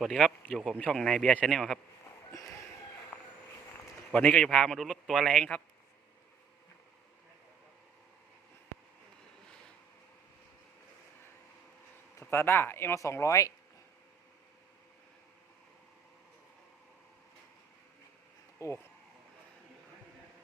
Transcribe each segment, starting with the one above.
สวัสดีครับ อยู่ผมช่องนายเบียร์ชาแนลครับ วันนี้ก็จะพามาดูรถตัวแรงครับ สตาร์ด้าเอ็มสองร้อยโอ้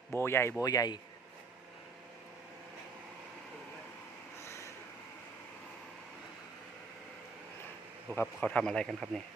โบใหญ่ โบใหญ่ ดูครับเขาทำอะไรกันครับเนี่ย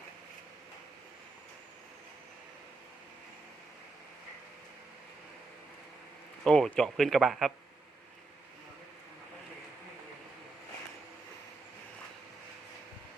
โอ้เจาะพื้นกระบะครับ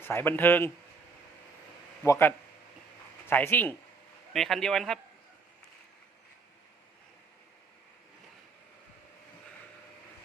สายบันเทิง บวกกับสายซิ่ง ในคันเดียวกันครับ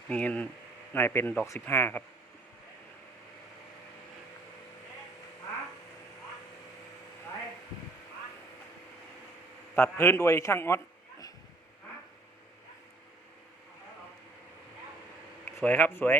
นี่นายเป็นดอกสิบห้าครับ ตัดพื้นโดยช่างออสสวยครับสวย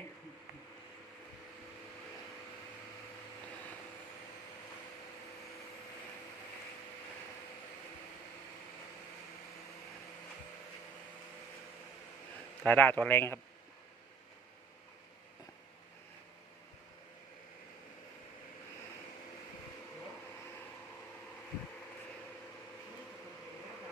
ดาด้าตัวแรงครับ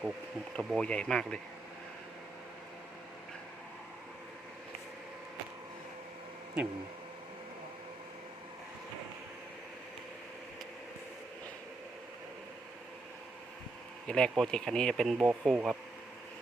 โอ้โหเทอร์โบใหญ่มากเลย นี่ทีแรกโปรเจกต์คันนี้จะเป็นโบคู่ครับ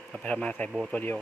เราไปทำมาใส่โบตัวเดียว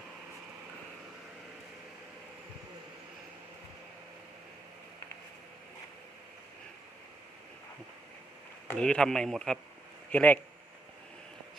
หรือทำใหม่หมดครับทีแรก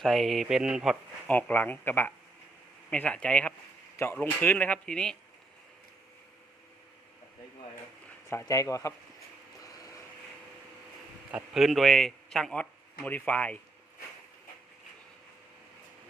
ใส่เป็นพอร์ตออกหลังกระบะ ไม่สะใจครับ เจาะลงพื้นเลยครับทีนี้สะใจกว่าครับ ตัดพื้นโดยช่างออสโมดิฟาย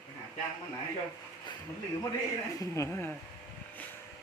ไปหาจ้างมาไหนก็มันหลือมาดีนะ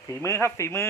ฝีมือครับฝีมือ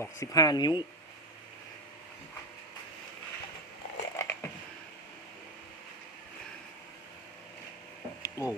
ดอกสิบห้านิ้ว โอ้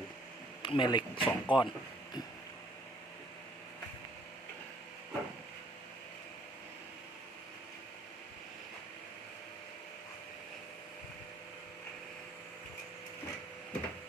แม่เหล็กสองก้อน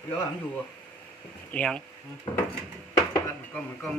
เดี๋ยวหลังอยู่เอียงรัดมันก็มันก็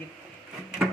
ยึด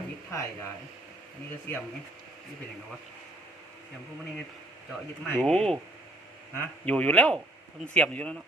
ยึดถ่ายได้อั นนี้ก็เสียมไงนี่เป็นยังไงวะเสียมพวกมันนี่เจาะยึดไม้อยู่ฮะอยู่อยู่แล้วมันเสียบอยู่แล้วเนาะ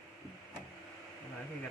อะไรพี่ก็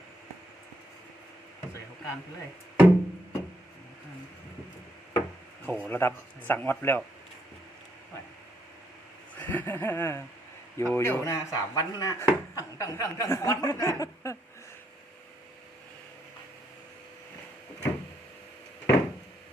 ใส่เขาการไปเลยโหระดับสั่งวัดแล้ว อยู่อเดี๋ยู่ยวนะสามวันนะตั้งตั้งตั้งตั้งวันนะ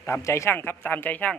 ตามใจช่างครับ ตามใจช่าง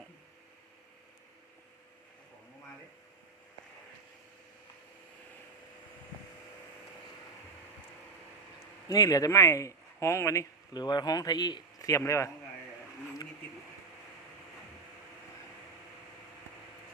ของมาเลย นี่เหลือจะไม่ห้องวันนี้ หรือว่าห้องไทยเสียมเลยวะของไงนี่ติด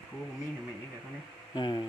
กูผมมีเห็นไหมนี่เดี๋ยวเท่านี้อืม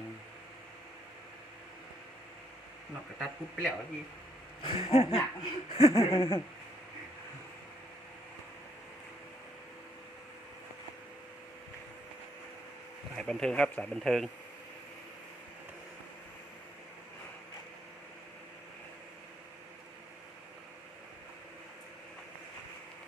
หนอกกระตัดปุ๊บไปแล้วพี่ออกหนักสายบันเทิงครับ สายบันเทิง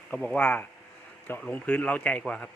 ก็บอกว่าเจาะลงพื้นเล้าใจกว่าครับ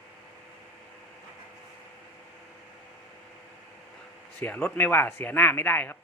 เสียรถไม่ว่าเสียหน้าไม่ได้ครับ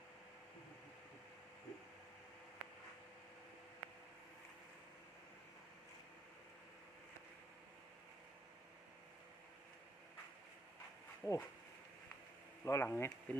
โอ้ล้อหลังเนี่ยเป็น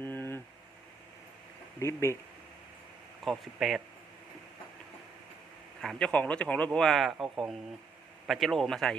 ดิสเบรกขอบสิบแปดถามเจ้าของรถเจ้าของรถบอกว่าเอาของ ปาเจโร่มาใส่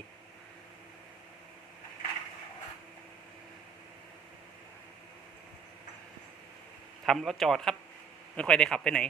ทำแล้วจอดครับ ไม่ค่อยได้ขับไปไหน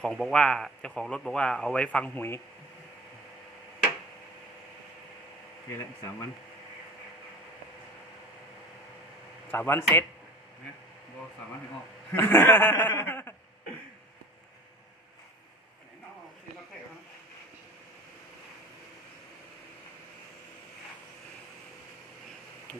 ของบอกว่าเจ้าของรถบอกว่าเอาไว้ฟังหุยเรียนละสามวัน สามวันเซ็ตนะบอกสามวันถึงออกไหนเอาสิเราแค่ครับ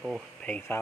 โอ้เพลงเศร้า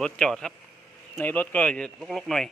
รถจอดครับ ในรถก็จะลกๆหน่อย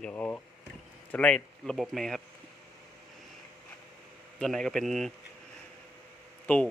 เดี๋ยวจะไล่ระบบใหม่ครับ ด้านในก็เป็นตู้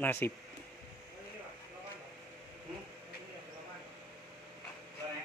หน้าสิบ ตัวไหน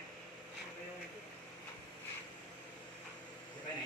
จะไปไหน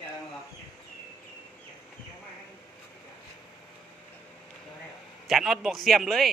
อย่ามาหลับ จานออดบอกเสียมเลย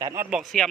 จานออดบอกเสียม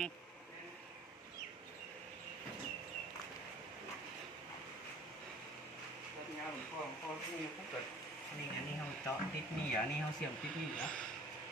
นี่อันนี้เขาเจาะติดนี่อะอันนี้เขาเสียบติดนี่อะ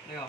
เร็ว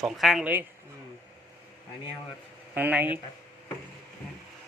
สองข้างเลยอืมอันนี้เขาข้างใน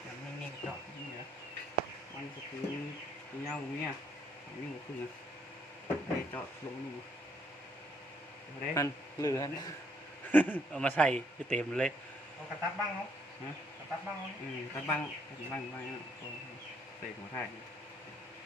อย่างนิ่งๆเจาะนี่เหรอมันจะคือเงาอย่างเงี้ยอันนี้หมูครึ่งอะไอ้ เจาะลงนี่เอาได้นั่นเหลือนะ เอามาใส่คือเต็มเลย เอากระตับบ้างเนาะฮะ กระตับบ้างเนาะอืมตัดบ้างตับ้างบ้างอะโอ้ใส่หัวท้าย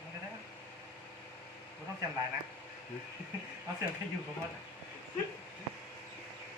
มันก็ได้กูต้องเสียมหลายนะเอาเสียมแค่อยู่กับพ่อนะ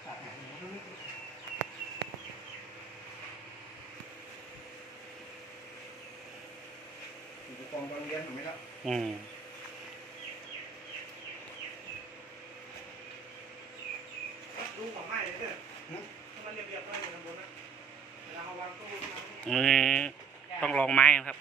ตัดหนังหมูดูดิอยู่กองบอลเรียนเห็นไหมล่ะอืม ดูของไม้เลยเนี่ยให้มันเรียบๆหน่อยอยู่ข้างบนนะเวลาเขาวางตู้วางอืมต้องลองไม้นะครับ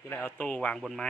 ที่เราเอาตู้วางบนไม้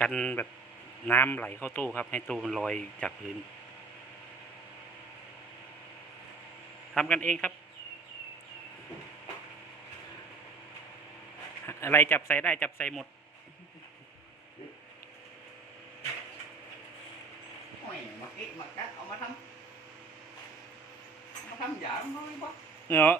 กันแบบน้ำไหลเข้าตู้ครับ ให้ตู้มันลอยจากพื้นทำกันเองครับ อะไรจับใส่ได้จับใส่หมดโอ้ยมาเกะมากัดเอามาทำเอามา ทำหยาบมันไม่ปะเนาะ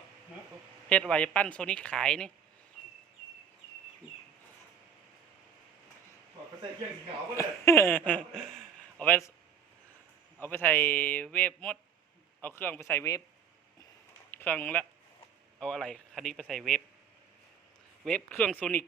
เพชรไวาจะปั้นโซนิกขายนี่บอกก็ใส่เครื่องสีขาวก็เลยเอาไปเอาไปใส่เวฟหมด เอาเครื่องไปใส่เวฟเครื่องนึงละเอาอะไรคันนี้ไปใส่เวฟเวฟเครื่องโซนิก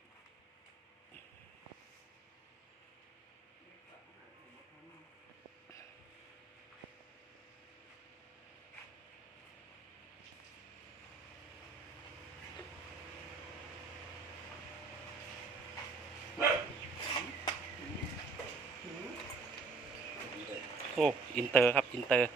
โอ้อินเตอร์ครับอินเตอร์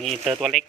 นี่อินเตอร์ตัวเล็ก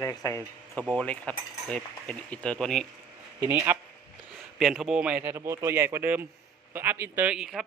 แรกใส่เทอร์โบเล็กครับเลยเป็นอินเตอร์ตัวนี้ ทีนี้อัพเปลี่ยนเทอร์โบใหม่ใส่เทอร์โบตัวใหญ่กว่าเดิมก็อัพอินเตอร์อีกครับ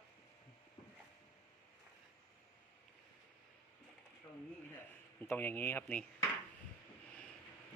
ตรงนี้แหละมันต้องอย่างนี้ครับนี่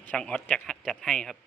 ช่างออสจัดจัดให้ครับ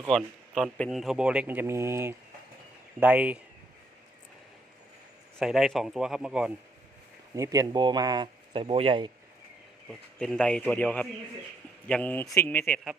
มื่อก่อนตอนเป็นเทอร์โบเล็กมันจะมีไดใส่ไดสองตัวครับเมื่อก่อน นี้เปลี่ยนโบมาใส่โบใหญ่ เป็นไดตัวเดียวครับ ยังซิ่งไม่เสร็จครับ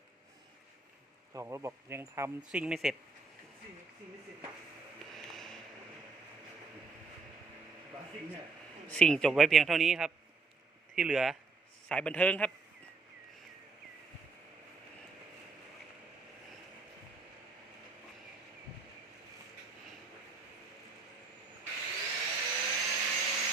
สองรถบอกยังทำซิ่งไม่เสร็จสิ่งสิ่งไม่สิบางสิ่งเนี่ยสิ่งจบไว้เพียงเท่านี้ครับ ที่เหลือสายบันเทิงครับ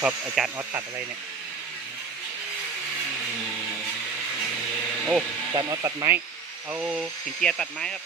ครับอาจารย์ออสตัดอะไรเนี่ย โอ้อาจารย์ออสตัดไม้ เอาหินเจียตัดไม้ครับ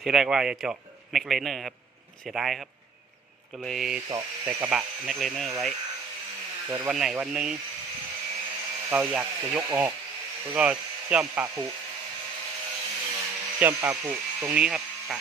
ที่แรกว่าจะเจาะแม็กเลเนอร์ครับ เสียดายครับ ก็เลยเจาะแต่กระบะแม็กเลเนอร์ไว้ เกิดวันไหนวันหนึ่งเราอยากจะยกออก แล้วก็เชื่อมปะผุ เชื่อมปะผุตรงนี้ครับ ปะ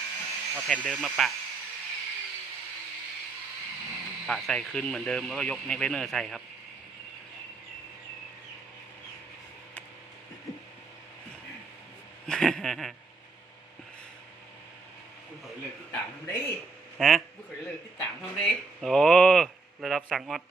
เอาแผ่นเดิมมาปะ ปะใส่ขึ้นเหมือนเดิมแล้วก็ยกแม็กเลเนอร์ใส่ครับกูขอ เลิกติดตามทำได้ฮะกูขอเลิกติดตามทำได้โอ้ระดับสั่งออด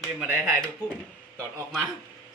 เรียนมาได้ถ่ายรูปปุ๊บตอนออกมา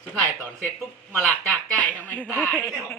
สุดท้ายตอนเสร็จปุ๊บมาหลักกากไก่ทำไมตายเนาะ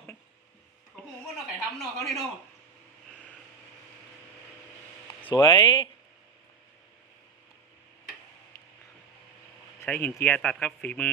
เขาคงว่าเราใครทำเนาะเขานี่เนาะสวย ใช้หินเจียตัดครับฝีมือ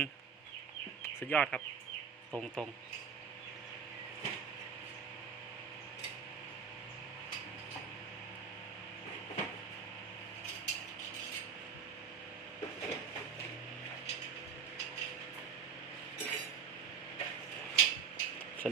สุดยอดครับ ตรงตรง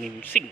นิมสิ่ง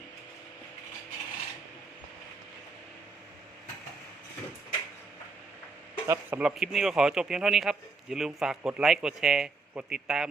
ครับสำหรับคลิปนี้ก็ขอจบเพียงเท่านี้ครับ อย่าลืมฝากกดไลค์ กดแชร์ กดติดตาม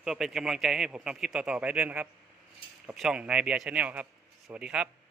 เพื่อเป็นกำลังใจให้ผมทำคลิปต่อ ๆ ไปด้วยนะครับ กับช่องนายเบียร์ชาแนลครับ สวัสดีครับ